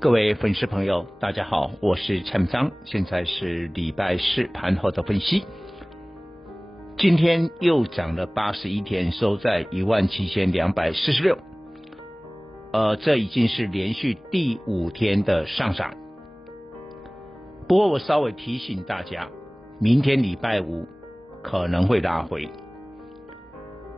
各位粉丝朋友，大家好，我是蔡明彰，现在是礼拜四盘后的分析。今天又涨了八十一天，收在一万七千两百四十六。呃，这已经是连续第五天的上涨。不过我稍微提醒大家，明天礼拜五可能会拉回，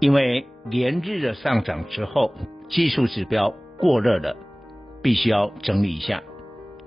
因为连日的上涨之后，技术指标过热了。必须要整理一下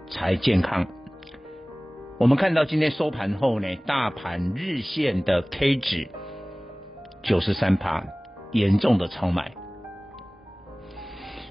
才健康。我们看到今天收盘后呢，大盘日线的 K 值九十三趴，严重的超买。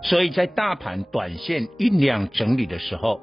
所以在大盘短线酝酿整理的时候，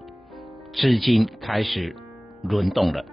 资金开始轮动了。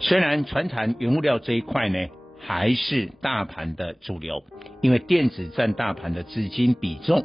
虽然传产原物料这一块呢，还是大盘的主流，因为电子占大盘的资金比重。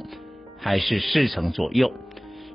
还是四成左右。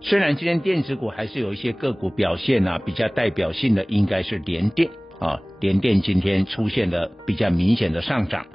虽然今天电子股还是有一些个股表现啊，比较代表性的应该是联电啊，联电今天出现了比较明显的上涨。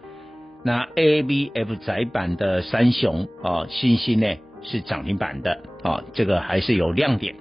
那 ABF 窄板的三雄啊，欣兴呢是涨停板的啊，这个还是有亮点。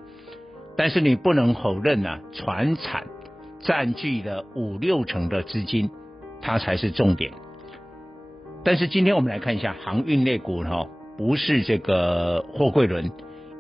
但是你不能否认啊，船产占据了五六成的资金，它才是重点。但是今天我们来看一下航运类股哈。不是这个货柜轮，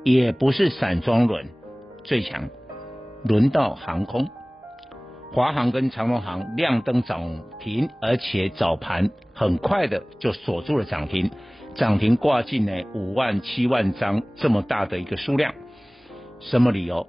也不是散装轮最强，轮到航空，华航跟长荣航亮灯涨停，而且早盘很快的就锁住了涨停，涨停挂进呢五万七万张这么大的一个数量，什么理由？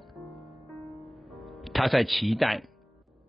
他在期待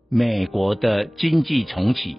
美国的经济重启，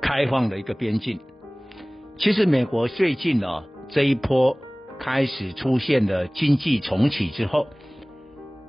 开放的一个边境。其实美国最近呢、哦，这一波开始出现了经济重启之后，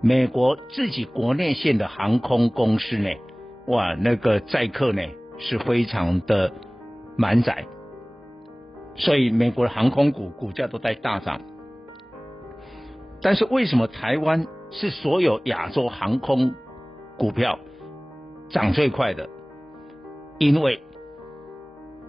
美国自己国内线的航空公司呢，哇，那个载客呢是非常的满载，所以美国的航空股股价都在大涨。但是为什么台湾是所有亚洲航空股票涨最快的？因为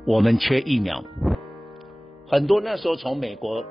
我们缺疫苗，很多那时候从美国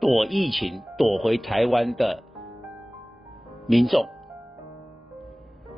躲疫情躲回台湾的民众，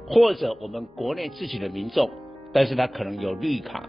或者我们国内自己的民众，但是他可能有绿卡，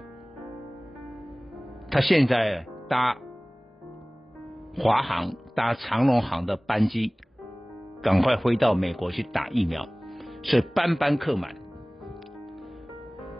他现在搭华航、搭长荣航的班机，赶快飞到美国去打疫苗，所以班班客满。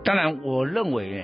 当然，我认为呢。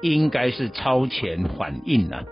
应该是超前反应了。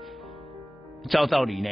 照道理呢，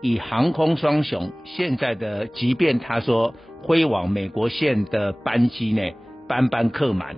以航空双雄现在的，即便他说飞往美国线的班机呢，班班客满，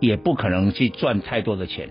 也不可能去赚太多的钱。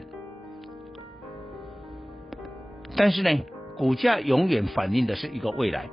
但是呢，股价永远反映的是一个未来。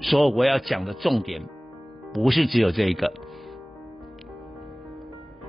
所以我要讲的重点，不是只有这一个。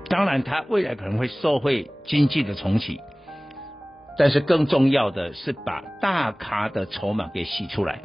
当然，它未来可能会受惠经济的重启，但是更重要的是把大咖的筹码给洗出来。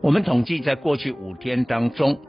我们统计在过去五天当中，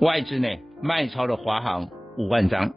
外资呢卖超了华航五万张，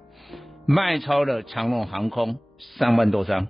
卖超了长龙航空三万多张，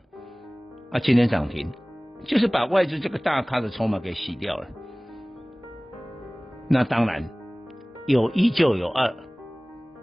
啊，今天涨停，就是把外资这个大咖的筹码给洗掉了。那当然有一就有二。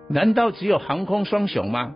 难道只有航空双雄吗？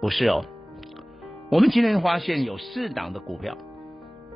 不是哦，我们今天发现有四档的股票，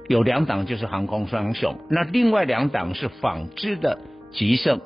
有两档就是航空双雄，那另外两档是纺织的吉盛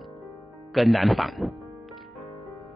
跟南纺。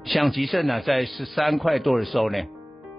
像吉盛呢，在十三块多的时候呢，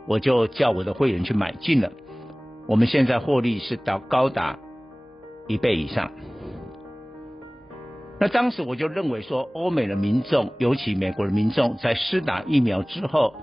我就叫我的会员去买进了，我们现在获利是到高达一倍以上。那当时我就认为说，欧美的民众，尤其美国的民众，在施打疫苗之后，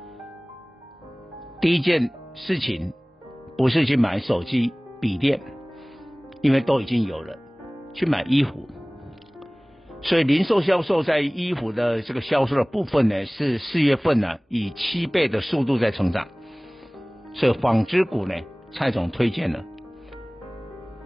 第一件事情不是去买手机、笔电，因为都已经有了，去买衣服。所以零售销售在衣服的这个销售的部分呢，是四月份呢以七倍的速度在成长。所以纺织股呢，蔡总推荐了，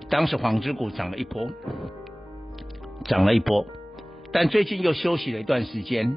当时纺织股涨了一波，涨了一波，但最近又休息了一段时间。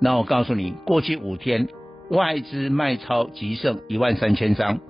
那我告诉你，过去五天外资卖超急剩一万三千张，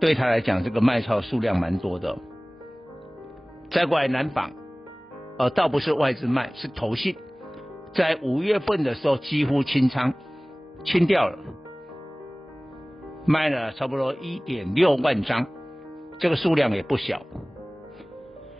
对他来讲，这个卖超数量蛮多的。再过来南纺。呃，倒不是外资卖，是投信，在五月份的时候几乎清仓，清掉了，卖了差不多一点六万张，这个数量也不小。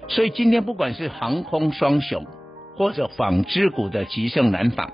所以今天不管是航空双雄，或者纺织股的极盛南纺，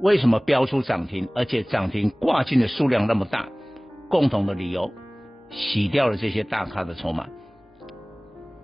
为什么飙出涨停，而且涨停挂进的数量那么大？共同的理由，洗掉了这些大咖的筹码。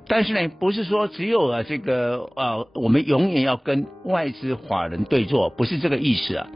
但是呢，不是说只有啊这个啊，我们永远要跟外资法人对坐，不是这个意思啊。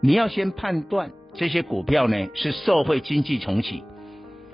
你要先判断这些股票呢是受惠经济重启，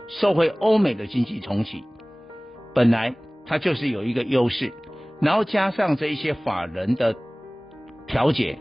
受惠欧美的经济重启，本来它就是有一个优势，然后加上这一些法人的调解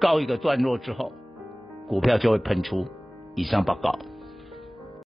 告一个段落之后，股票就会喷出。以上报告。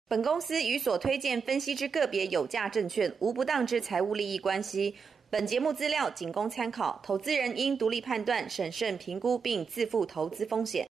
本公司与所推荐分析之个别有价证券无不当之财务利益关系。本节目资料仅供参考，投资人应独立判断、审慎评估并自负投资风险。